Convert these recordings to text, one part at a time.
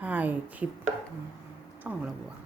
ถ่ายคลิปต้องระวัง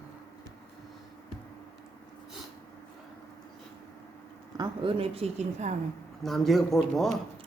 เอาเอิญเอฟซีกินข้าวหน่อยน้ำเยอะโพดบ่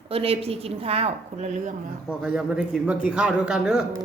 เอิญเอฟซีกินข้าว คนละเรื่องแล้วพ่อก็ยังไม่ได้กินมากินข้าวด้วยกันเด้อโอ้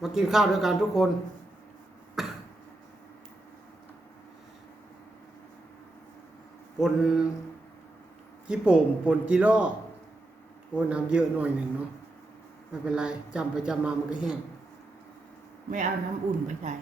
มากินข้าวด้วยกันทุกคน ปนจีโป่งปนจีล่อโอ้ยน้ำเยอะหน่อยหนึ่งเนาะ ไม่เป็นไรจำไปจำมามันก็แห้งไม่เอาน้ำอุ่นไปใส่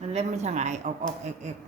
มันเล่นไม่ช่างไอออกออกเอกเอก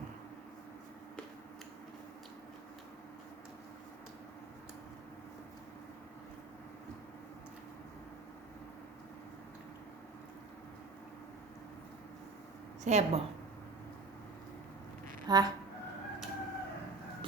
แซบบ่ฮะ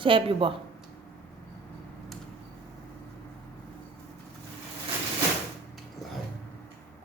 แซบอยู่บ่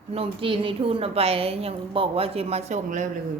ขนมจีนในทุนเอาไปแล้วยังบอกว่าจะมาส่งแล้วเลย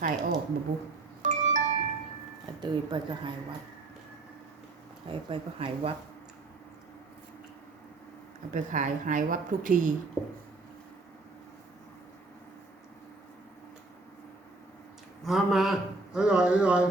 ขายออกบ่บุอาเตยไปก็หายวัดใครไปก็หายวัดเอาไปขายหายวัดทุกทีมามา อร่อย อร่อย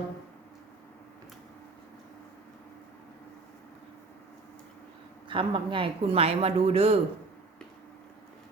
คำบักไงคุณไหมมาดูเด้อ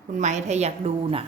คุณไหมถ้าอยากดูน่ะ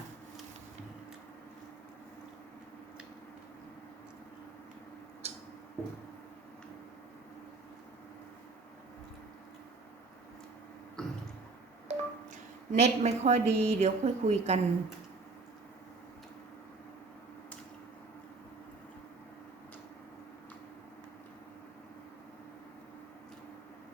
เน็ตไม่ค่อยดี เดี๋ยวค่อยคุยกัน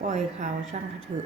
ปล่อยข่าวช่างเขาเถอะ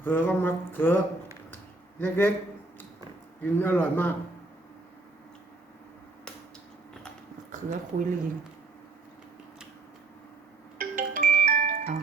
เขือก็มาเขือเล็กๆกินอร่อยมากเขือคุยลีนเอา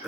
มา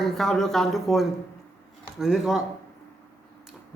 กินข้าวด้วยกันทุกคน อันนี้ก็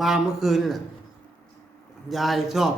ปลาเมื่อคืนนี่แหละ ยายชอบ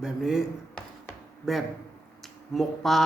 แบบนี้ แบบหมกปลา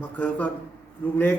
มะเขือก็ลูกเล็ก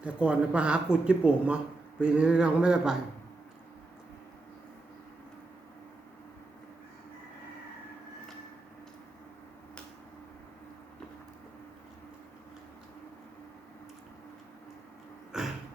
แต่ก่อนไปหาขุดจิโป่งมา ปีนี้ยังไม่ได้ไป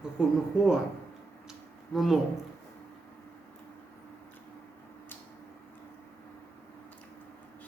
มาขุดมาคั่วมาหมก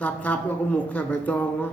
สับๆแล้วก็หมกใส่ใบจองเนาะ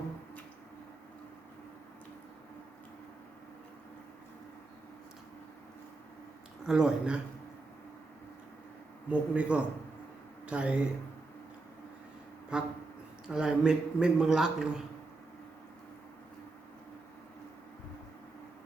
อร่อยนะ มุกนี่ก็ใส่ผักอะไรเม็ดเม็ดมังลักเนาะ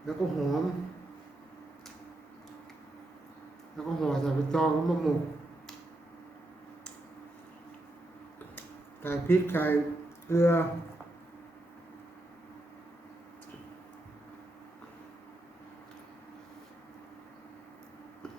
แล้วก็หอม แล้วก็ห่อใส่ใบตองแล้วมาหมกใส่พริกใส่เกลือ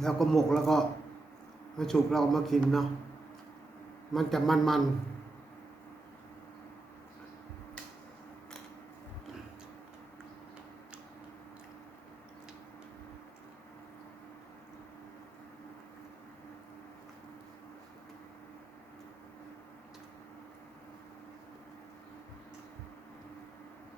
แล้วก็หมกแล้วก็มาฉุกเรามากินเนาะมันจะมันมันๆ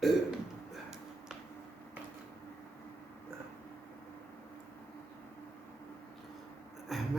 ไม่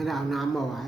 ได้เอาน้ำมาไว้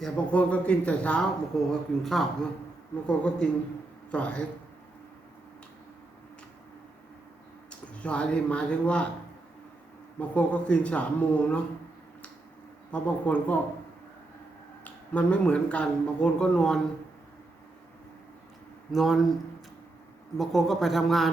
แต่บางคนก็กินแต่เช้าบางคนก็กินข้าวเนาะบางคนก็กินสายสายนี่หมายถึงว่าบางคนก็กินสามโมงเนาะเพราะบางคนก็ มันไม่เหมือนกัน บางคนก็นอน นอน บางคนก็ไปทำงาน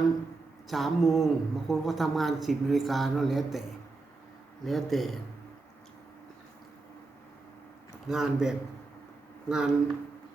สามโมงบางคนก็ทำงานสิบนาฬิกาเนาะแล้วแต่ แล้วแต่ งานแบบงาน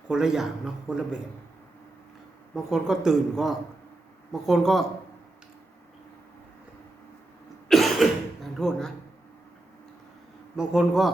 คนละอย่างเนาะคนละแบบบางคนก็ตื่นก็บางคนก็ขอโทษนะ บางคนก็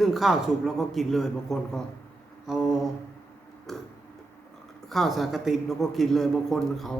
นึ่งข้าวสุกแล้วก็กินเลย บางคนก็เอาข้าวส่กติบแล้วก็กินเลยบางคนเขา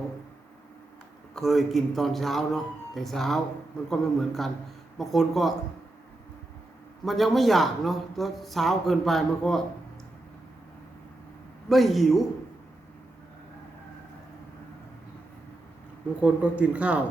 เคยกินตอนเช้าเนาะแต่เช้ามันก็ไม่เหมือนกัน บางคนก็ มันยังไม่อยากเนาะตัวเช้าเกินไปมันก็ ไม่หิวบางคนก็กินข้าว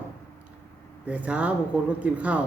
แต่เช้าบางคนก็กินข้าว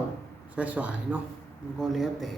สายๆเนาะมันก็แล้วแต่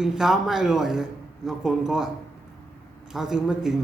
กินเช้าไม่อร่อยบางคนก็เขาถึงไม่กิน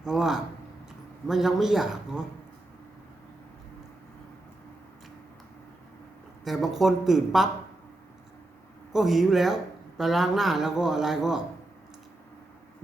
เพราะว่ามันยังไม่อยากเนาะแต่บางคนตื่นปั๊บก็หิวแล้ว ไปล้างหน้าแล้วก็อะไรก็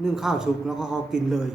นึ่งข้าวสุกแล้วก็เขากินเลย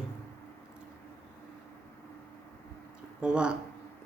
เพราะว่า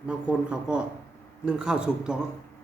บางคนเขาก็นึ่งข้าวสุกต่อ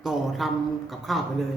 ต่อทำกับข้าวไปเลย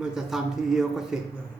มันจะทำทีเดียวก็เสร็จเลย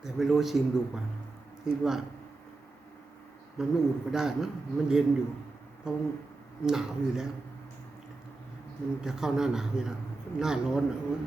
แต่ไม่รู้ชิมดูก่อนคิดว่า มันไม่อุ่นก็ได้มั้งมันเย็นอยู่เพราะหนาวอยู่แล้ว มันจะเข้าหน้าหนาวอยู่แล้ว หน้าร้อนอะโอ๊ย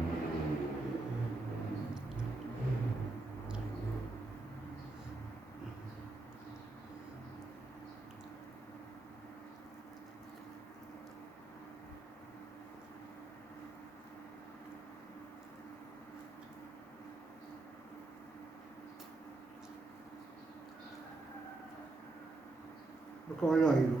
มันก็อร่อยอยู่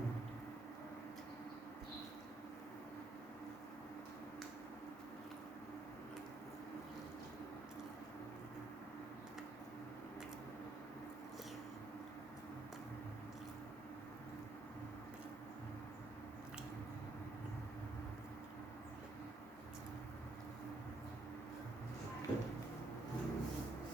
อ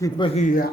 สิบนาทีอะ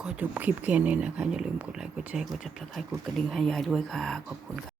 ขอจบคลิปแค่นี้นะคะ อย่าลืมกดไลค์ กดแชร์ กดจับตะไคร้กดกระดิ่งให้ยายด้วยค่ะ ขอบคุณค่ะ